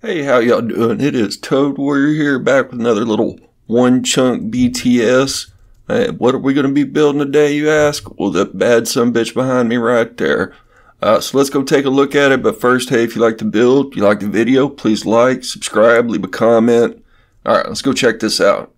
Hey, how y'all doing? It is Toad Warrior here, back with another little one chunk BTS. Hey, what are we going to be building today, you ask? Well, that bad son bitch behind me right there. Uh, so let's go take a look at it. But first, hey, if you like to build, you like the video, please like, subscribe, leave a comment. All right, let's go check this out.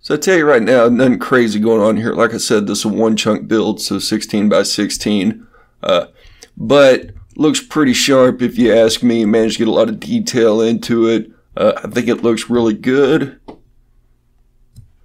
So I tell you right now, nothing crazy going on here. Like I said, this is a one chunk build, so 16 by 16. Uh, but looks pretty sharp if you ask me. Managed to get a lot of detail into it. Uh, I think it looks really good.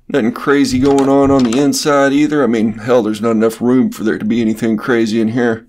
Nothing crazy going on on the inside either. I mean, hell, there's not enough room for there to be anything crazy in here.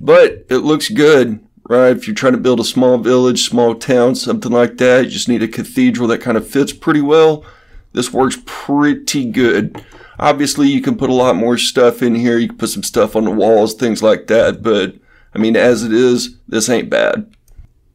But it looks good, right? If you're trying to build a small village, small town, something like that, you just need a cathedral that kind of fits pretty well. This works pretty good. Obviously, you can put a lot more stuff in here. You can put some stuff on the walls, things like that. But, I mean, as it is, this ain't bad.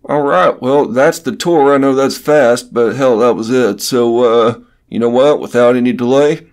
All right, well, that's the tour. I know that's fast, but hell, that was it. So, uh, you know what? Without any delay,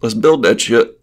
let's build that shit.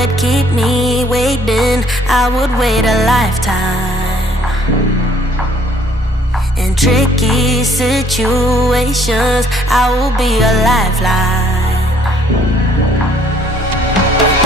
Would keep me waiting, I would wait a lifetime. In tricky situations, I will be a lifeline.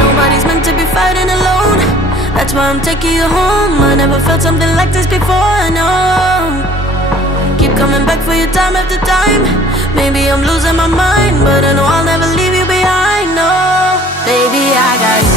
Nobody's meant to be fighting alone. That's why I'm taking you home. I never felt something like this before. No. Keep coming back for you time after time. Maybe I'm losing my mind, but I know I'll never leave you behind. No, baby, I got you.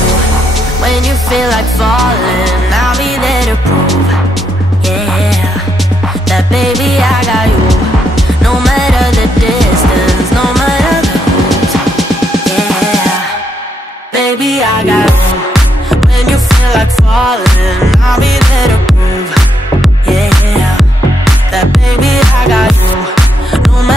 When you feel like falling,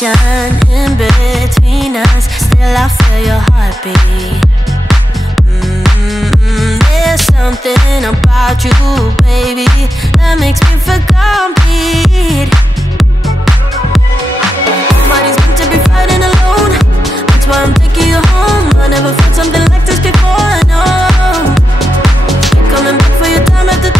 Ocean in between us, still I feel your heartbeat. Mm, there's something about you, baby, that makes me feel complete. Nobody's meant to be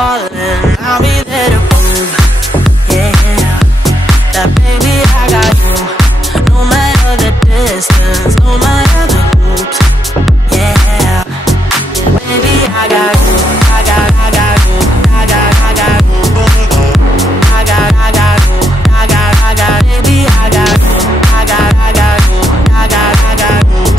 feel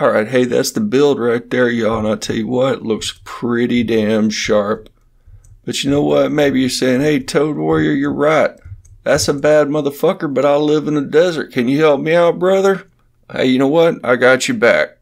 All right, hey, that's the build right there, y'all. And I tell you what, looks pretty damn sharp. But you know what? Maybe you're saying, hey, Toad Warrior, you're right. That's a bad motherfucker, but I live in the desert. Can you help me out, brother? Hey, you know what? I got you back.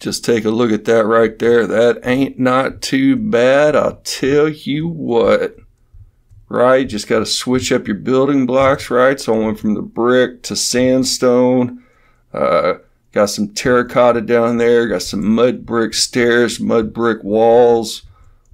Just take a look at that right there. That ain't not too bad. I'll tell you what. Right? Just got to switch up your building blocks, right? So I went from the brick to sandstone. Uh, Got some terracotta down there. Got some mud brick stairs, mud brick walls.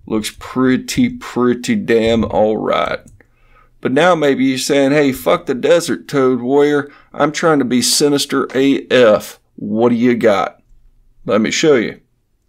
Looks pretty, pretty damn alright. But now maybe you're saying, hey, fuck the desert, Toad Warrior. I'm trying to be sinister AF. What do you got? Let me show you.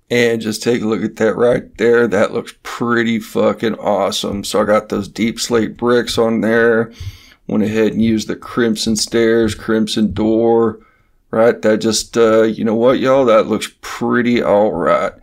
And just take a look at that right there. That looks pretty fucking awesome. So I got those deep slate bricks on there went ahead and used the crimson stairs, crimson door, right? That just, uh, you know what, y'all? That looks pretty all right.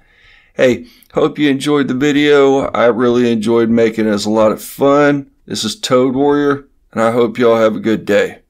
Hey, hope you enjoyed the video. I really enjoyed making it. It was a lot of fun. This is Toad Warrior, and I hope y'all have a good day.